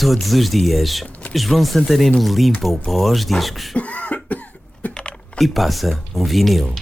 Todos os dias, João Santareno limpa o pó aos discos e passa um vinil.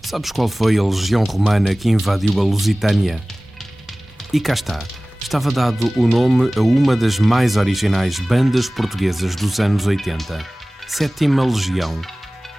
Sabes qual foi a legião romana que invadiu a Lusitânia? E cá está. Estava dado o nome a uma das mais originais bandas portuguesas dos anos 80, Sétima Legião.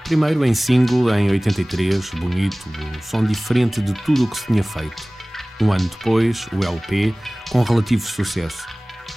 Primeiro em single em 83, bonito, o som diferente de tudo o que se tinha feito. Um ano depois, o LP, com relativo sucesso.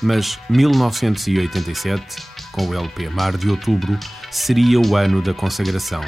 Mas 1987, com o LP Mar de Outubro, seria o ano da consagração.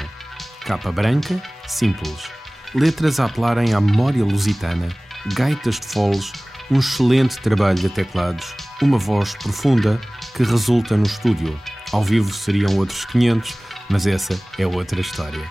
Capa branca, simples. Letras a apelarem à memória lusitana, gaitas de foles, um excelente trabalho de teclados, uma voz profunda que resulta no estúdio. Ao vivo seriam outros 500, mas essa é outra história.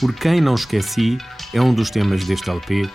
Por Quem Não Esqueci é um dos temas deste LP,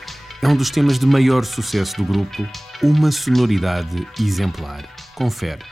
é um dos temas de maior sucesso do grupo, uma sonoridade exemplar. Confere.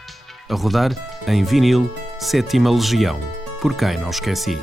A rodar em vinil, Sétima Legião. Por Quem Não Esqueci.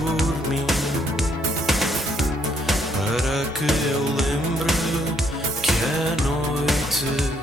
Por mim. Para que eu lembre que a noite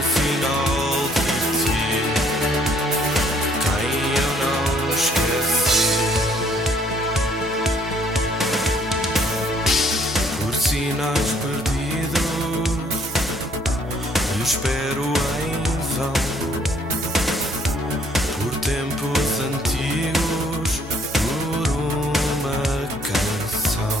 tempos antigos, por uma canção.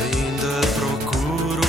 Ainda procuro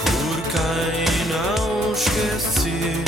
por quem não esqueci,